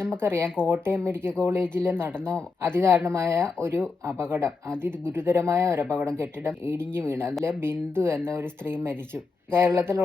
നമുക്കറിയാം കോട്ടയം മെഡിക്കൽ കോളേജിൽ നടന്ന അതിദാരുണമായ ഒരു അപകടം അതിഗുരുതരമായ ഒരു അപകടം കെട്ടിടം ഇടിഞ്ഞു വീണ്. അതിൽ ബിന്ദു എന്ന ഒരു സ്ത്രീ മരിച്ചു. കേരളത്തിൽ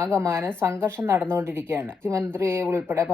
ആകമാനം സംഘർഷം നടന്നുകൊണ്ടിരിക്കുകയാണ്. മുഖ്യമന്ത്രി ഉൾപ്പെടെ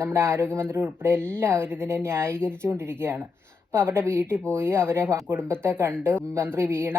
നമ്മുടെ ആരോഗ്യമന്ത്രി ഉൾപ്പെടെ എല്ലാവരും ഇതിനെ ന്യായീകരിച്ചുകൊണ്ടിരിക്കുകയാണ്. അപ്പോൾ അവരുടെ വീട്ടിൽ പോയി അവരെ കുടുംബത്തെ കണ്ട് മന്ത്രി വീണ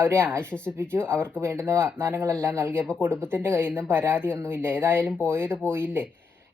അവരെ ആശ്വസിപ്പിച്ചു. അവർക്ക് വേണ്ടുന്ന വാഗ്ദാനങ്ങളെല്ലാം നൽകി. അപ്പോൾ കുടുംബത്തിന്റെ കയ്യിൽ നിന്നും പരാതിയൊന്നുമില്ല. ഏതായാലും പോയത് പോയില്ലേ?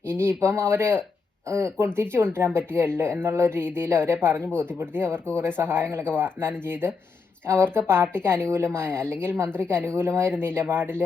ഇനിയിപ്പം അവർ തിരിച്ചു കൊണ്ടുവരാൻ പറ്റുകയല്ലോ എന്നുള്ള രീതിയിൽ അവരെ പറഞ്ഞു ബോധ്യപ്പെടുത്തി അവർക്ക് കുറേ സഹായങ്ങളൊക്കെ വാഗ്ദാനം ചെയ്ത് അവർക്ക് പാർട്ടിക്ക് അനുകൂലമായ അല്ലെങ്കിൽ മന്ത്രിക്ക് അനുകൂലമായ ഒരു നിലപാടിൽ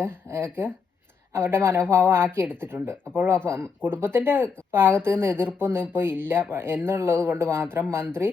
ഒക്കെ അവരുടെ മനോഭാവം ആക്കിയെടുത്തിട്ടുണ്ട് അപ്പോൾ കുടുംബത്തിന്റെ ഭാഗത്ത് നിന്ന് എതിർപ്പൊന്നും ഇപ്പോൾ ഇല്ല. എന്നുള്ളത് കൊണ്ട് മാത്രം മന്ത്രി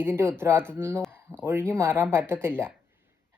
ഇതിന്റെ ഉത്തരവാദിത്തത്തിൽ നിന്ന് ഒഴിഞ്ഞു മാറാൻ പറ്റത്തില്ല.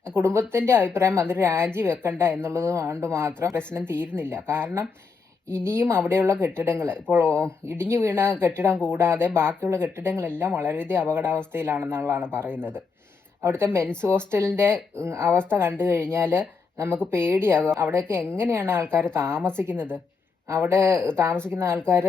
കുടുംബത്തിന്റെ അഭിപ്രായം മന്ത്രി രാജിവെക്കണ്ട എന്നുള്ളത് കൊണ്ട് മാത്രം പ്രശ്നം തീരുന്നില്ല. കാരണം ഇനിയും അവിടെയുള്ള കെട്ടിടങ്ങൾ ഇപ്പോൾ ഇടിഞ്ഞു വീണ കെട്ടിടം കൂടാതെ ബാക്കിയുള്ള കെട്ടിടങ്ങളെല്ലാം വളരെയധികം അപകടാവസ്ഥയിലാണെന്നുള്ളതാണ് പറയുന്നത്. അവിടുത്തെ മെൻസ് ഹോസ്റ്റലിന്റെ അവസ്ഥ കണ്ടു കഴിഞ്ഞാൽ നമുക്ക് പേടിയാകും. അവിടെയൊക്കെ എങ്ങനെയാണ് ആൾക്കാർ താമസിക്കുന്നത്? അവിടെ താമസിക്കുന്ന ആൾക്കാർ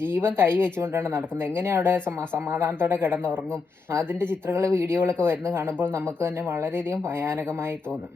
ജീവൻ കൈ വെച്ചുകൊണ്ടാണ് നടക്കുന്നത്. എങ്ങനെയാണ് അവിടെ സമാ സമാധാനത്തോടെ കിടന്നുറങ്ങും? അതിന്റെ ചിത്രങ്ങൾ വീഡിയോകളൊക്കെ വരുന്ന കാണുമ്പോൾ നമുക്ക് തന്നെ വളരെയധികം ഭയാനകമായി തോന്നും.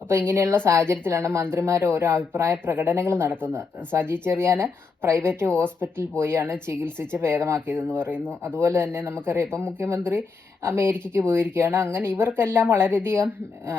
അപ്പോൾ ഇങ്ങനെയുള്ള സാഹചര്യത്തിലാണ് മന്ത്രിമാർ ഓരോ അഭിപ്രായ പ്രകടനങ്ങൾ നടത്തുന്നത്. സജി ചെറിയാന് പ്രൈവറ്റ് ഹോസ്പിറ്റലിൽ പോയാണ് ചികിത്സിച്ച് ഭേദമാക്കിയതെന്ന് പറയുന്നു. അതുപോലെ തന്നെ നമുക്കറിയാം ഇപ്പം മുഖ്യമന്ത്രി അമേരിക്കയ്ക്ക് പോയിരിക്കുകയാണ്. അങ്ങനെ ഇവർക്കെല്ലാം വളരെയധികം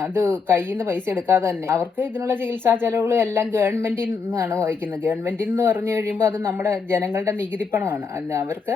അത് കയ്യിൽ നിന്ന് പൈസ എടുക്കാതെ തന്നെ അവർക്ക് ഇതിനുള്ള ചികിത്സാ ചെലവുകളും എല്ലാം ഗവൺമെന്റിൽ നിന്നാണ് വഹിക്കുന്നത്. ഗവൺമെന്റിൽ നിന്ന് പറഞ്ഞു കഴിയുമ്പോൾ അത് നമ്മുടെ ജനങ്ങളുടെ നികുതിപ്പണമാണ്. അവർക്ക്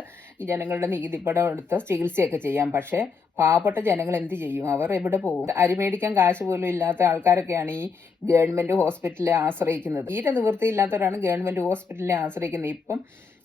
ജനങ്ങളുടെ നികുതിപ്പണം എടുത്ത് ചികിത്സയൊക്കെ ചെയ്യാം. പക്ഷേ പാവപ്പെട്ട ജനങ്ങൾ എന്ത് ചെയ്യും? അവർ എവിടെ പോകും? അരി മേടിക്കാൻ കാശ് പോലും ഇല്ലാത്ത ആൾക്കാരൊക്കെയാണ് ഈ ഗവൺമെന്റ് ഹോസ്പിറ്റലിനെ ആശ്രയിക്കുന്നത്. തീരെ നിവൃത്തിയില്ലാത്തവരാണ് ഗവൺമെന്റ് ഹോസ്പിറ്റലിനെ ആശ്രയിക്കുന്നത്. ഇപ്പം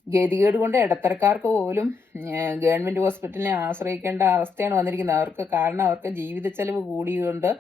ഗതികേട് കൊണ്ട് ഇടത്തരക്കാർക്ക് പോലും ഗവൺമെന്റ് ഹോസ്പിറ്റലിനെ ആശ്രയിക്കേണ്ട അവസ്ഥയാണ് വന്നിരിക്കുന്നത്. അവർക്ക് കാരണം അവർക്ക് ജീവിത ചെലവ് കൂടിയതുകൊണ്ട്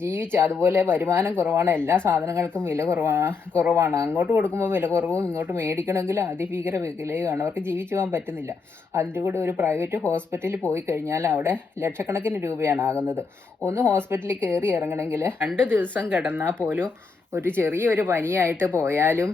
ജീവിച്ച് അതുപോലെ വരുമാനം കുറവാണ്. എല്ലാ സാധനങ്ങൾക്കും വില കുറവാണ് കുറവാണ്. അങ്ങോട്ട് കൊടുക്കുമ്പോൾ വില കുറവും ഇങ്ങോട്ട് മേടിക്കണമെങ്കിൽ അതിഭീകര വിലയുമാണ്. അവർക്ക് ജീവിച്ചു പോകാൻ പറ്റുന്നില്ല. അതിന്റെ കൂടെ ഒരു പ്രൈവറ്റ് ഹോസ്പിറ്റലിൽ പോയി കഴിഞ്ഞാൽ അവിടെ ലക്ഷക്കണക്കിന് രൂപയാണ് ആകുന്നത്. ഒന്ന് ഹോസ്പിറ്റലിൽ കയറി ഇറങ്ങണമെങ്കിൽ രണ്ട് ദിവസം കിടന്നാൽ പോലും ഒരു ചെറിയൊരു പനിയായിട്ട് പോയാലും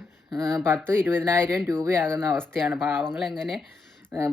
പത്ത് ഇരുപതിനായിരം രൂപയാകുന്ന അവസ്ഥയാണ്. പാവങ്ങൾ എങ്ങനെ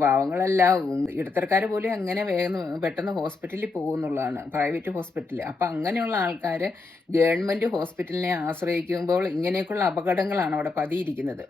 പാവങ്ങളെല്ലാം ഇടത്തരക്കാർ പോലും അങ്ങനെ വേഗം പെട്ടെന്ന് ഹോസ്പിറ്റലിൽ പോകുന്നുള്ളതാണ് പ്രൈവറ്റ് ഹോസ്പിറ്റലിൽ അപ്പം അങ്ങനെയുള്ള ആൾക്കാർ ഗവൺമെന്റ് ഹോസ്പിറ്റലിനെ ആശ്രയിക്കുമ്പോൾ ഇങ്ങനെയൊക്കെയുള്ള അപകടങ്ങളാണ് അവിടെ പതിയിരിക്കുന്നത്.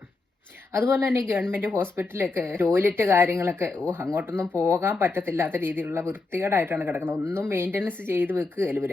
അതുപോലെ തന്നെ ഗവൺമെന്റ് ഹോസ്പിറ്റലൊക്കെ ടോയ്ലറ്റ് കാര്യങ്ങളൊക്കെ ഓ അങ്ങോട്ടൊന്നും പോകാൻ പറ്റത്തില്ലാത്ത രീതിയിലുള്ള വൃത്തികേടായിട്ടാണ് കിടക്കുന്നത്. ഒന്നും മെയിന്റനൻസ് ചെയ്ത് വെക്കുക ഇവർ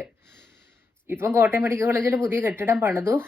ഇപ്പം കോട്ടയം മെഡിക്കൽ കോളേജിൽ പുതിയ കെട്ടിടം പണിതു.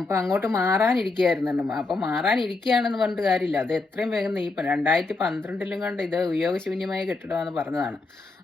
അപ്പം അങ്ങോട്ട് മാറാനിരിക്കുകയായിരുന്നു അപ്പം മാറാനിരിക്കുകയാണെന്ന് പറഞ്ഞിട്ട് കാര്യമില്ല. അത് എത്രയും വേഗം ഈ പ- രണ്ടായിരത്തി പന്ത്രണ്ടിലും കണ്ട് ഇത് ഉപയോഗശൂന്യമായ കെട്ടിടമാണെന്ന് പറഞ്ഞതാണ്.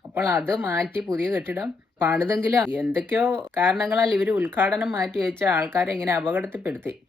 അപ്പോൾ അത് മാറ്റി പുതിയ കെട്ടിടം പണിതെങ്കിലും എന്തൊക്കെയോ കാരണങ്ങളാൽ ഇവർ ഉദ്ഘാടനം മാറ്റി വെച്ച ആൾക്കാരെ ഇങ്ങനെ അപകടത്തിൽപ്പെടുത്തി.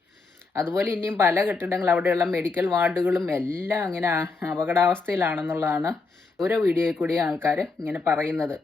അതുപോലെ ഇനിയും പല കെട്ടിടങ്ങളും അവിടെയുള്ള മെഡിക്കൽ വാർഡുകളും എല്ലാം ഇങ്ങനെ ആ- അപകടാവസ്ഥയിലാണെന്നുള്ളതാണ് ഓരോ വീഡിയോയിൽ കൂടി ആൾക്കാർ ഇങ്ങനെ പറയുന്നത്.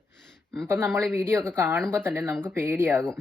അപ്പം നമ്മൾ ഈ വീഡിയോ ഒക്കെ കാണുമ്പോൾ തന്നെ നമുക്ക് പേടിയാകും.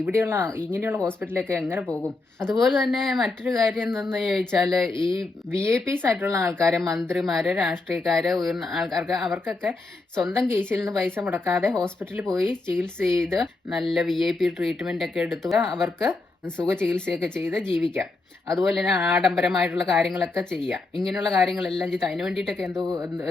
ഇവിടെയുള്ള ഇങ്ങനെയുള്ള ഹോസ്പിറ്റലിലൊക്കെ എങ്ങനെ പോകും? അതുപോലെ തന്നെ മറ്റൊരു കാര്യം എന്തെന്ന് ചോദിച്ചാൽ ഈ വി ഐ പീസ് ആയിട്ടുള്ള ആൾക്കാരെ മന്ത്രിമാർ രാഷ്ട്രീയക്കാർ ഉയർന്ന ആൾക്കാർക്ക് അവർക്കൊക്കെ സ്വന്തം കേസിൽ നിന്ന് പൈസ മുടക്കാതെ ഹോസ്പിറ്റലിൽ പോയി ചികിത്സ ചെയ്ത് നല്ല വി ഐ പി ട്രീറ്റ്മെന്റ് ഒക്കെ എടുത്ത് അവർക്ക് സുഖ ചികിത്സയൊക്കെ ചെയ്ത് ജീവിക്കാം. അതുപോലെ തന്നെ ആഡംബരമായിട്ടുള്ള കാര്യങ്ങളൊക്കെ ചെയ്യാം. ഇങ്ങനെയുള്ള കാര്യങ്ങളെല്ലാം ചെയ്ത് അതിന് വേണ്ടിയിട്ടൊക്കെ എന്തോ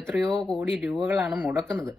എത്രയോ കോടി രൂപകളാണ് മുടക്കുന്നത്.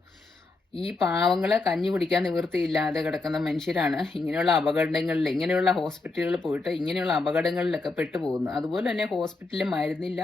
ഈ പാവങ്ങളെ കഞ്ഞി കുടിക്കാൻ നിവൃത്തിയില്ലാതെ കിടക്കുന്ന മനുഷ്യരാണ്. ഇങ്ങനെയുള്ള അപകടങ്ങളിൽ ഇങ്ങനെയുള്ള ഹോസ്പിറ്റലുകളിൽ പോയിട്ട് ഇങ്ങനെയുള്ള അപകടങ്ങളിലൊക്കെ പെട്ടുപോകുന്നത് അതുപോലെ തന്നെ ഹോസ്പിറ്റലിൽ മരുന്നില്ല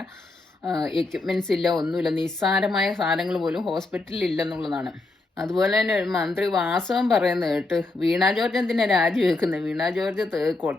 എക്യുപ്മെന്റ്സ് ഇല്ല ഒന്നുമില്ല. നിസ്സാരമായ സാധനങ്ങൾ പോലും ഹോസ്പിറ്റലിൽ ഇല്ലെന്നുള്ളതാണ്. അതുപോലെ തന്നെ മന്ത്രി വാസവം പറയുന്നത് കേട്ട് വീണ ജോർജ് എന്തിനാ രാജിവെക്കുന്നത് വീണ ജോർജ്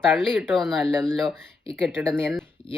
തള്ളിയിട്ടോ ഒന്നും അല്ലല്ലോ ഈ കെട്ടിടം.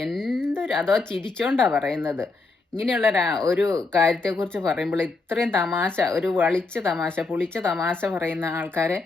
എന്തൊരു അതോ ചിരിച്ചോണ്ടാ പറയുന്നത്? ഇങ്ങനെയുള്ള ഒരു കാര്യത്തെക്കുറിച്ച് പറയുമ്പോൾ ഇത്രയും തമാശ ഒരു വളിച്ച തമാശ പുളിച്ച തമാശ പറയുന്ന ആൾക്കാരെ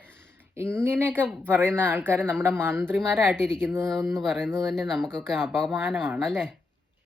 ഇങ്ങനെയൊക്കെ പറയുന്ന ആൾക്കാരെ നമ്മുടെ മന്ത്രിമാരായിട്ടിരിക്കുന്നതെന്ന് പറയുന്നത് തന്നെ നമുക്കൊക്കെ അപമാനമാണല്ലേ?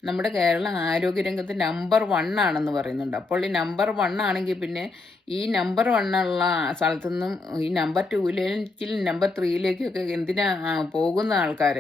നമ്മുടെ കേരള ആരോഗ്യരംഗത്ത് നമ്പർ വൺ ആണെന്ന് പറയുന്നുണ്ട്. അപ്പോൾ ഈ നമ്പർ വൺ ആണെങ്കിൽ പിന്നെ ഈ നമ്പർ വണ്ണുള്ള സ്ഥലത്തു നിന്നും ഈ നമ്പർ ടൂയിലേക്കും നമ്പർ ത്രീയിലേക്കൊക്കെ എന്തിനാ പോകുന്ന ആൾക്കാർ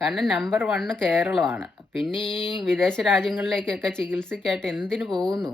കാരണം നമ്പർ വണ്ണ് കേരളമാണ്. പിന്നെ ഈ വിദേശ രാജ്യങ്ങളിലേക്കൊക്കെ ചികിത്സയ്ക്കായിട്ട് എന്തിനു പോകുന്നു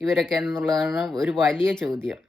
ഇവരൊക്കെ എന്നുള്ളതാണ് ഒരു വലിയ ചോദ്യം.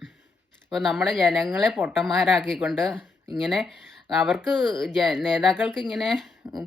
അപ്പോൾ നമ്മളെ ജനങ്ങളെ പൊട്ടന്മാരാക്കിക്കൊണ്ട് ഇങ്ങനെ അവർക്ക് ജ നേതാക്കൾക്ക് ഇങ്ങനെ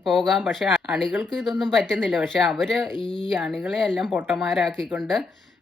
പോകാം. പക്ഷേ അണികൾക്ക് ഇതൊന്നും പറ്റുന്നില്ല. പക്ഷേ അവർ ഈ അണികളെ എല്ലാം പൊട്ടന്മാരാക്കിക്കൊണ്ട്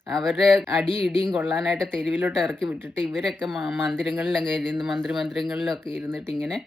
അവരെ അടി ഇടിയും കൊള്ളാനായിട്ട് തെരുവിലോട്ട് ഇറക്കി വിട്ടിട്ട് ഇവരൊക്കെ മന്ദിരങ്ങളിലൊക്കെ ഇരുന്ന് മന്ത്രി മന്ദിരങ്ങളിലൊക്കെ ഇരുന്നിട്ട് ഇങ്ങനെ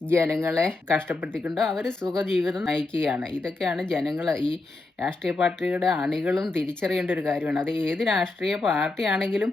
ജനങ്ങളെ കഷ്ടപ്പെടുത്തിക്കൊണ്ട് അവർ സുഖജീവിതം നയിക്കുകയാണ്. ഇതൊക്കെയാണ് ജനങ്ങൾ ഈ രാഷ്ട്രീയ പാർട്ടിയുടെ അണികളും തിരിച്ചറിയേണ്ട ഒരു കാര്യമാണ്. അത് ഏത് രാഷ്ട്രീയ പാർട്ടിയാണെങ്കിലും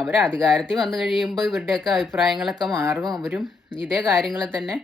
അവർ അധികാരത്തിൽ വന്നു കഴിയുമ്പോൾ ഇവരുടെയൊക്കെ അഭിപ്രായങ്ങളൊക്കെ മാറും. അവരും ഇതേ കാര്യങ്ങളെ തന്നെ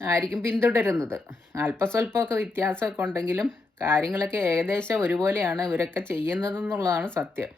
ആയിരിക്കും പിന്തുടരുന്നത്. അല്പസ്വല്പമൊക്കെ വ്യത്യാസമൊക്കെ ഉണ്ടെങ്കിലും കാര്യങ്ങളൊക്കെ ഏകദേശം ഒരുപോലെയാണ് ഇവരൊക്കെ ചെയ്യുന്നതെന്നുള്ളതാണ് സത്യം.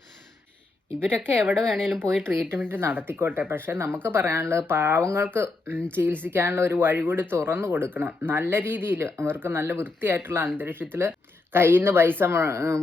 ഇവരൊക്കെ എവിടെ വേണേലും പോയി ട്രീറ്റ്മെന്റ് നടത്തിക്കോട്ടെ. പക്ഷേ നമുക്ക് പറയാനുള്ളത് പാവങ്ങൾക്ക് ചികിത്സിക്കാനുള്ള ഒരു വഴി കൂടി തുറന്നു കൊടുക്കണം. നല്ല രീതിയിൽ അവർക്ക് നല്ല വൃത്തിയായിട്ടുള്ള അന്തരീക്ഷത്തിൽ കയ്യിൽ നിന്ന് പൈസ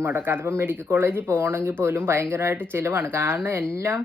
മുടക്കാതെ. ഇപ്പം മെഡിക്കൽ കോളേജിൽ പോകണമെങ്കിൽ പോലും ഭയങ്കരമായിട്ട് ചിലവാണ്. കാരണം എല്ലാം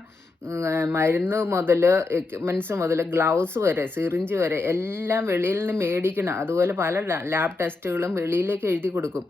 മരുന്ന് മുതൽ എക്യുപ്മെന്റ്സ് മുതൽ ഗ്ലൗസ് വരെ സിറിഞ്ച് വരെ എല്ലാം വെളിയിൽ നിന്ന് മേടിക്കണം. അതുപോലെ പല ലാബ് ടെസ്റ്റുകളും വെളിയിലേക്ക് എഴുതി കൊടുക്കും.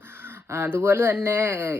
അതുപോലെ തന്നെ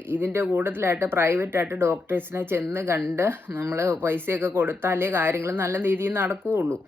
ഇതിന്റെ കൂട്ടത്തിലായിട്ട് പ്രൈവറ്റായിട്ട് ഡോക്ടേഴ്സിനെ ചെന്ന് കണ്ട് നമ്മൾ പൈസയൊക്കെ കൊടുത്താലേ കാര്യങ്ങൾ നല്ല രീതിയിൽ നടക്കുകയുള്ളൂ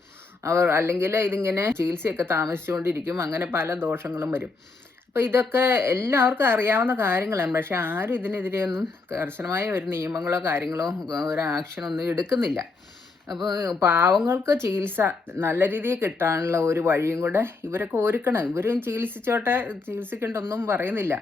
അവർ അല്ലെങ്കിൽ ഇതിങ്ങനെ ചികിത്സയൊക്കെ താമസിച്ചുകൊണ്ടിരിക്കും. അങ്ങനെ പല ദോഷങ്ങളും വരും. അപ്പോൾ ഇതൊക്കെ എല്ലാവർക്കും അറിയാവുന്ന കാര്യങ്ങളാണ്. പക്ഷേ ആരും ഇതിനെതിരെ ഒന്നും കർശനമായ ഒരു നിയമങ്ങളോ കാര്യങ്ങളോ ഒരു ആക്ഷനൊന്നും എടുക്കുന്നില്ല. അപ്പോൾ പാവങ്ങൾക്ക് ചികിത്സ നല്ല രീതിയിൽ കിട്ടാനുള്ള ഒരു വഴിയും കൂടെ ഇവരൊക്കെ ഒരുക്കണം. ഇവരും ചികിത്സിച്ചോട്ടെ ചികിത്സിക്കേണ്ടൊന്നും പറയുന്നില്ല.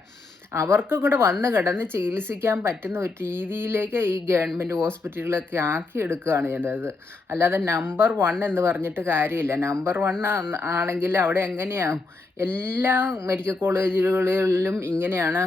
അവർക്കും കൂടെ വന്ന് കിടന്ന് ചികിത്സിക്കാൻ പറ്റുന്ന ഒരു രീതിയിലേക്ക് ഈ ഗവൺമെന്റ് ഹോസ്പിറ്റലുകളൊക്കെ ആക്കിയെടുക്കുകയാണ് ചെയ്യേണ്ടത് അല്ലാതെ നമ്പർ വൺ എന്ന് പറഞ്ഞിട്ട് കാര്യമില്ല. നമ്പർ വൺ ആണെങ്കിൽ അവിടെ എങ്ങനെയാണ് എല്ലാ മെഡിക്കൽ കോളേജുകളിലും ഇങ്ങനെയാണ്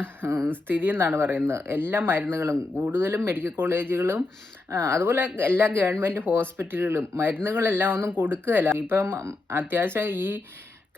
സ്ഥിതി എന്നാണ് പറയുന്നത്. എല്ലാ മരുന്നുകളും കൂടുതലും മെഡിക്കൽ കോളേജുകളും അതുപോലെ എല്ലാ ഗവൺമെന്റ് ഹോസ്പിറ്റലുകളും മരുന്നുകളെല്ലാം ഒന്നും കൊടുക്കുകയല്ല. ഇപ്പം അത്യാവശ്യം ഈ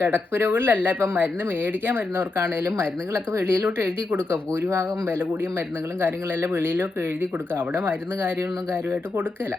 കിടപ്പുരകളിലല്ല ഇപ്പം മരുന്ന് മേടിക്കാൻ വരുന്നവർക്കാണേലും മരുന്നുകളൊക്കെ വെളിയിലോട്ട് എഴുതി കൊടുക്കുക. ഭൂരിഭാഗം വില കൂടിയ മരുന്നുകളും കാര്യങ്ങളെല്ലാം വെളിയിലോട്ട് എഴുതി കൊടുക്കുക. അവിടെ മരുന്ന് കാര്യങ്ങളൊന്നും കാര്യമായിട്ട് കൊടുക്കില്ല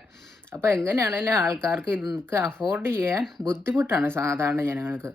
അപ്പോൾ എങ്ങനെയാണെങ്കിലും ആൾക്കാർക്ക് ഇതൊക്കെ അഫോർഡ് ചെയ്യാൻ ബുദ്ധിമുട്ടാണ് സാധാരണ ജനങ്ങൾക്ക്.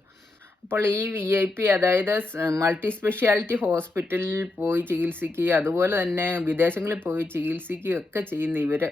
അപ്പോൾ ഈ വി ഐ പി അതായത് മൾട്ടി സ്പെഷ്യാലിറ്റി ഹോസ്പിറ്റലിൽ പോയി ചികിത്സിക്കുകയും അതുപോലെ തന്നെ വിദേശങ്ങളിൽ പോയി ചികിത്സിക്കുകയും ഒക്കെ ചെയ്യുന്ന ഇവർ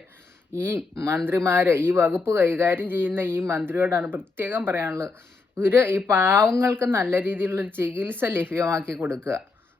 ഈ മന്ത്രിമാരെ ഈ വകുപ്പ് കൈകാര്യം ചെയ്യുന്ന ഈ മന്ത്രിയോടാണ് പ്രത്യേകം പറയാനുള്ളത്. ഇവർ ഈ പാവങ്ങൾക്ക് നല്ല രീതിയിലുള്ള ചികിത്സ ലഭ്യമാക്കി കൊടുക്കുക.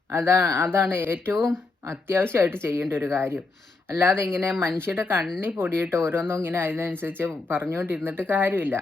അതാ അതാണ് ഏറ്റവും അത്യാവശ്യമായിട്ട് ചെയ്യേണ്ട ഒരു കാര്യം. അല്ലാതെ ഇങ്ങനെ മനുഷ്യരുടെ കണ്ണി പൊടിയിട്ട് ഓരോന്നും ഇങ്ങനെ അതിനനുസരിച്ച് പറഞ്ഞുകൊണ്ടിരുന്നിട്ട് കാര്യമില്ല.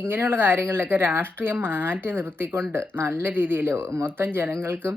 ഇങ്ങനെയുള്ള കാര്യങ്ങളിലൊക്കെ രാഷ്ട്രീയം മാറ്റി നിർത്തിക്കൊണ്ട് നല്ല രീതിയിൽ മൊത്തം ജനങ്ങൾക്കും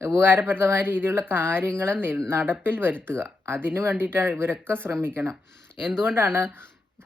ഉപകാരപ്രദമായ രീതിയിലുള്ള കാര്യങ്ങൾ നടപ്പിൽ വരുത്തുക. അതിനു വേണ്ടിയിട്ടാണ് ഇവരൊക്കെ ശ്രമിക്കണം. എന്തുകൊണ്ടാണ്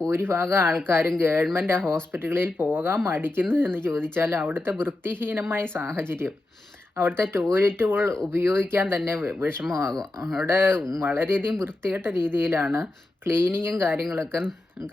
ഭൂരിഭാഗം ആൾക്കാരും ഗവൺമെന്റ് ഹോസ്പിറ്റലുകളിൽ പോകാൻ മടിക്കുന്നത് എന്ന് ചോദിച്ചാൽ അവിടുത്തെ വൃത്തിഹീനമായ സാഹചര്യം. അവിടുത്തെ ടോയ്ലറ്റുകൾ ഉപയോഗിക്കാൻ തന്നെ വിഷമമാകും. അവിടെ വളരെയധികം വൃത്തികെട്ട രീതിയിലാണ് ക്ലീനിങ്ങും കാര്യങ്ങളൊക്കെ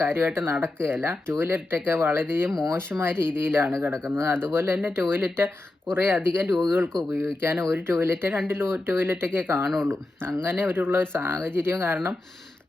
കാര്യമായിട്ട് നടക്കുകയില്ല. ടോയ്ലറ്റൊക്കെ വളരെയധികം മോശമായ രീതിയിലാണ് കിടക്കുന്നത്. അതുപോലെ തന്നെ ടോയ്ലറ്റ് കുറേ അധികം രോഗികൾക്ക് ഉപയോഗിക്കാൻ ഒരു ടോയ്ലറ്റ് രണ്ട് ടോയ്ലറ്റൊക്കെ കാണുള്ളൂ. അങ്ങനെ ഒരു സാഹചര്യം കാരണം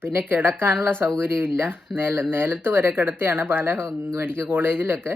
പിന്നെ കിടക്കാനുള്ള സൗകര്യമില്ല നില നിലത്ത് വരെ കിടത്തിയാണ് പല മെഡിക്കൽ കോളേജിലൊക്കെ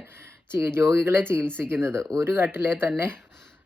രോഗികളെ ചികിത്സിക്കുന്നത്. ഒരു കട്ടിലെ തന്നെ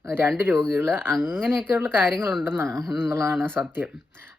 രണ്ട് രോഗികൾ അങ്ങനെയൊക്കെയുള്ള കാര്യങ്ങളുണ്ടെന്നാണ് എന്നുള്ളതാണ് സത്യം.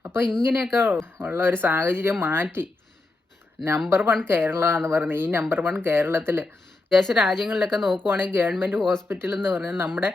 അപ്പോൾ ഇങ്ങനെയൊക്കെ ഉള്ള ഒരു സാഹചര്യം മാറ്റി. നമ്പർ വൺ കേരള എന്ന് പറയുന്നത് ഈ നമ്പർ വൺ കേരളത്തിൽ വിദേശ രാജ്യങ്ങളിലൊക്കെ നോക്കുവാണെങ്കിൽ ഗവൺമെന്റ് ഹോസ്പിറ്റൽ എന്ന് പറഞ്ഞാൽ നമ്മുടെ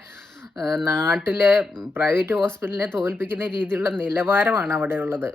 നാട്ടിലെ പ്രൈവറ്റ് ഹോസ്പിറ്റലിനെ തോൽപ്പിക്കുന്ന രീതിയിലുള്ള നിലവാരമാണ് അവിടെ ഉള്ളത്.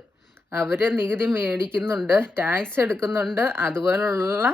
അവർ നികുതി മേടിക്കുന്നുണ്ട് ടാക്സ് എടുക്കുന്നുണ്ട് അതുപോലുള്ള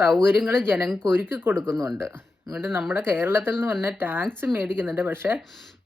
സൗകര്യങ്ങൾ ജനങ്ങൾക്ക് ഒരുക്കി കൊടുക്കുന്നുണ്ട്. അതുകൊണ്ട് നമ്മുടെ കേരളത്തിൽ നിന്ന് തന്നെ ടാക്സ് മേടിക്കുന്നുണ്ട്. പക്ഷേ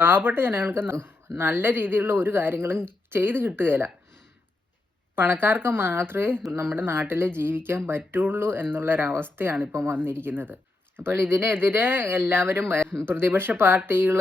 പാവപ്പെട്ട ജനങ്ങൾക്ക് നല്ല രീതിയിലുള്ള ഒരു കാര്യങ്ങളും ചെയ്ത് കിട്ടുകയില്ല പണക്കാർക്ക് മാത്രമേ നമ്മുടെ നാട്ടിൽ ജീവിക്കാൻ പറ്റുള്ളൂ എന്നുള്ളൊരവസ്ഥയാണ് ഇപ്പം വന്നിരിക്കുന്നത്. അപ്പോൾ ഇതിനെതിരെ എല്ലാവരും പ്രതിപക്ഷ പാർട്ടികൾ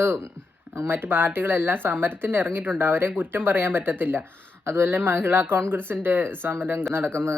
മറ്റ് പാർട്ടികളെല്ലാം സമരത്തിന് ഇറങ്ങിയിട്ടുണ്ട് അവരെ കുറ്റം പറയാൻ പറ്റത്തില്ല. അതുപോലെ മഹിളാ കോൺഗ്രസിന്റെ സമരം നടക്കുന്ന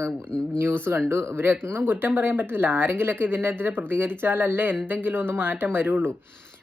ന്യൂസ് കണ്ടു. ഇവരെയൊന്നും കുറ്റം പറയാൻ പറ്റില്ല ആരെങ്കിലുമൊക്കെ ഇതിനെതിരെ പ്രതികരിച്ചാലല്ലേ എന്തെങ്കിലും ഒന്ന് മാറ്റം വരുള്ളൂ.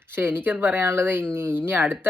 പക്ഷേ എനിക്കത് പറയാനുള്ളത് ഇനി ഇനി അടുത്ത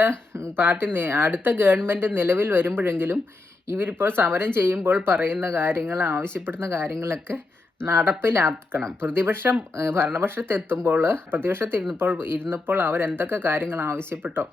പാർട്ടി അടുത്ത ഗവൺമെന്റ് നിലവിൽ വരുമ്പോഴെങ്കിലും ഇവരിപ്പോൾ സമരം ചെയ്യുമ്പോൾ പറയുന്ന കാര്യങ്ങൾ ആവശ്യപ്പെടുന്ന കാര്യങ്ങളൊക്കെ നടപ്പിലാക്കണം. പ്രതിപക്ഷം ഭരണപക്ഷത്തെത്തുമ്പോൾ പ്രതിപക്ഷത്തിരുന്നപ്പോൾ ഇരുന്നപ്പോൾ അവരെന്തൊക്കെ കാര്യങ്ങൾ ആവശ്യപ്പെട്ടോ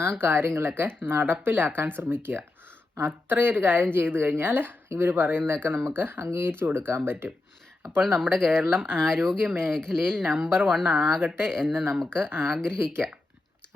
ആ കാര്യങ്ങളൊക്കെ നടപ്പിലാക്കാൻ ശ്രമിക്കുക. അത്രയൊരു കാര്യം ചെയ്തു കഴിഞ്ഞാൽ ഇവർ പറയുന്നതൊക്കെ നമുക്ക് അംഗീകരിച്ചു കൊടുക്കാൻ പറ്റും. അപ്പോൾ നമ്മുടെ കേരളം ആരോഗ്യ മേഖലയിൽ നമ്പർ വൺ ആകട്ടെ എന്ന് നമുക്ക് ആഗ്രഹിക്കാം.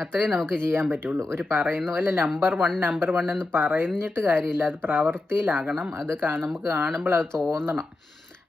അത്രയും നമുക്ക് ചെയ്യാൻ പറ്റുള്ളൂ. ഒരു പറയുന്ന പോലെ നമ്പർ വൺ നമ്പർ വൺ എന്ന് പറഞ്ഞിട്ട് കാര്യമില്ല. അത് പ്രവൃത്തിയിലാകണം. അത് നമുക്ക് കാണുമ്പോൾ അത് തോന്നണം.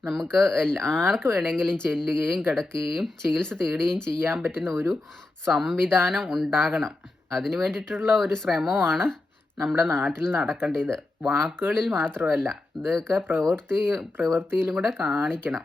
നമുക്ക് ആർക്ക് വേണമെങ്കിലും ചെല്ലുകയും കിടക്കുകയും ചികിത്സ തേടുകയും ചെയ്യാൻ പറ്റുന്ന ഒരു സംവിധാനം ഉണ്ടാകണം. അതിനു വേണ്ടിയിട്ടുള്ള ഒരു ശ്രമമാണ് നമ്മുടെ നാട്ടിൽ നടക്കേണ്ടത് വാക്കുകളിൽ മാത്രമല്ല ഇതൊക്കെ പ്രവൃത്തി പ്രവൃത്തിയിലും കൂടെ കാണിക്കണം.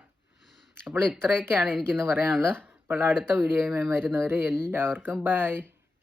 അപ്പോൾ ഇത്രയൊക്കെയാണ് എനിക്കിന്ന് പറയാനുള്ളത്. അപ്പോൾ അടുത്ത വീഡിയോയുമായി വരുന്നവരെ എല്ലാവർക്കും ബൈ